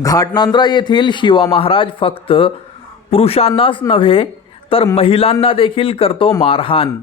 घाटनांद्रा येथील शिवा महाराज फक्त पुरुषांनाच नव्हे तर महिलांना देखील करतो मारहाण.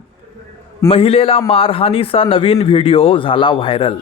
महिलेला मारहाणीचा नवीन व्हिडिओ झाला व्हायरल.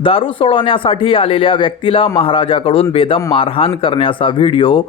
दारू सोडवण्यासाठी आलेल्या व्यक्तीला महाराजाकडून बेदम मारहाण करण्याचा व्हिडिओ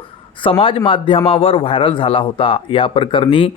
समाज माध्यमावर व्हायरल झाला होता. या प्रकरणी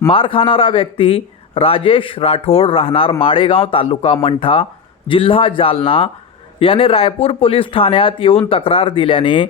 मार खाणारा व्यक्ती राजेश राठोड राहणार माळेगाव तालुका मंठा जिल्हा जालना याने रायपूर पोलीस ठाण्यात येऊन तक्रार दिल्याने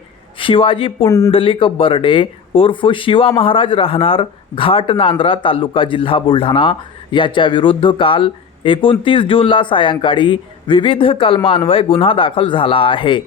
शिवाजी पुंडलिक बर्डे उर्फ शिवा महाराज राहणार घाट नांद्रा तालुका जिल्हा बुलढाणा याच्या विरुद्ध काल एकोणतीस जूनला सायंकाळी विविध कलमान्वये गुन्हा दाखल झाला आहे.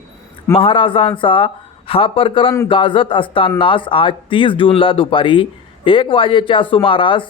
महाराजांचा हा प्रकरण गाजत असतानाच आज तीस जूनला दुपारी एक वाजेच्या सुमारास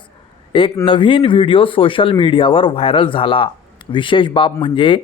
एक नवीन व्हिडिओ सोशल मीडियावर व्हायरल झाला. विशेष बाब म्हणजे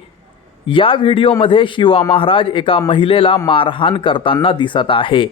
या व्हिडिओमध्ये शिवा महाराज एका महिलेला मारहाण करताना दिसत आहे.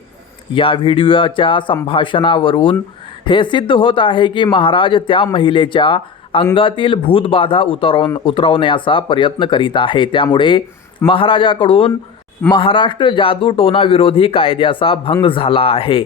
या व्हिडिओच्या संभाषणावरून हे सिद्ध होत आहे की महाराज त्या महिलेच्या अंगातील भूतबाधा उतरव उतरवण्याचा प्रयत्न करीत आहे. त्यामुळे महाराजाकडून महाराष्ट्र जादू टोनाविरोधी कायद्याचा भंग झाला आहे.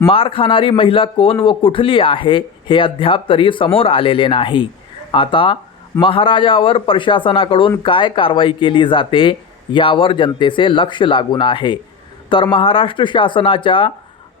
मार खाणारी महिला कोण व कुठली आहे हे अद्याप तरी समोर आलेले नाही. आता महाराजावर प्रशासनाकडून काय कारवाई केली जाते यावर जनतेचे लक्ष लागून आहे. तर महाराष्ट्र शासनाच्या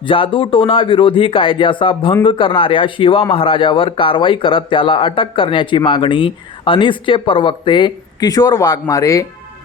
जादूटोना विरोधी कायद्याचा भंग करणाऱ्या शिवा महाराजावर कारवाई करत त्याला अटक करण्याची मागणी अनिसचे प्रवक्ते किशोर वाघमारे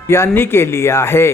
यांनी केली आहे.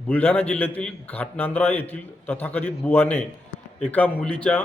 बुलढाणा जिल्ह्यातील घाटनांद्रा येथील तथाकथित बुवाने एका मुलीच्या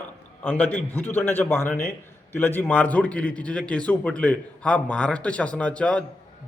अंगातील भूत उतरण्याच्या बहाण्याने तिला जी मारझोड केली तिचे जे केस उपटले हा महाराष्ट्र शासनाच्या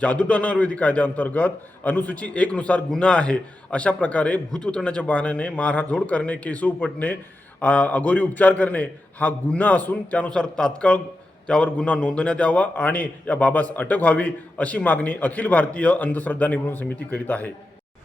जादूटोनाविरोधी कायद्याअंतर्गत अनुसूची एकनुसार गुन्हा आहे. अशा प्रकारे भूत उतरण्याच्या बहाण्याने मारझोड करणे केस उपटणे अगोरी उपचार करणे हा गुन्हा असून त्यानुसार तात्काळ त्यावर गुन्हा नोंदवण्यात यावा आणि या बाबास अटक व्हावी अशी मागणी अखिल भारतीय अंधश्रद्धा निवडणूक समिती करीत आहे.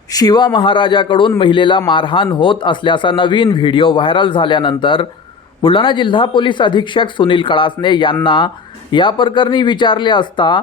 शिवा महाराजाकडून महिलेला मारहाण होत असल्याचा नवीन व्हिडिओ व्हायरल झाल्यानंतर बुलढाणा जिल्हा पोलीस अधीक्षक सुनील कळासने यांना या प्रकरणी विचारले असता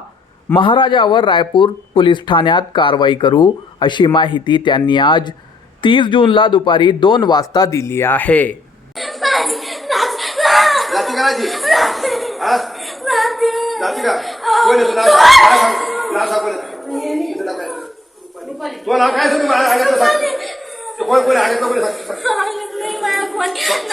महाराजावर रायपूर पोलीस ठाण्यात कारवाई करू अशी माहिती त्यांनी आज तीस जूनला दुपारी दोन वाजता दिली आहे.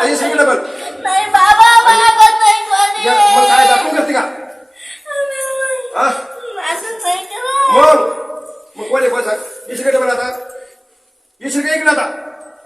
आई सांगितलं पण. काय दाखवून करते का? हा? मग? मग आहे कोण सांग? इशिकडे पण आता. इशिकडे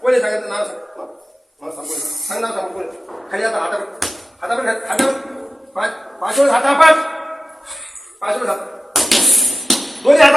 कोण आहे सांगायचं नाव सांग? नाव. नाव सांग कोण. आहे? सांग सांग कोण. आहे? खाली आता हातावर. हातावर खाली हातावर पाच पाच वेळेस हात आपण. पाच वेळेस हात. दोन्ही हात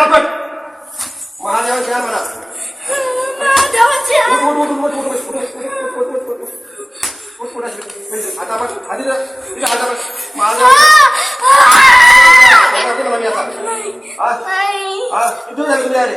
म्हणा. किती झाले तुम्ही आले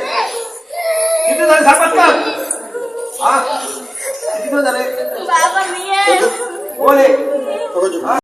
किती झाले सांगत का हा किती दिवस झाले बाबा मी आहे कोण आहे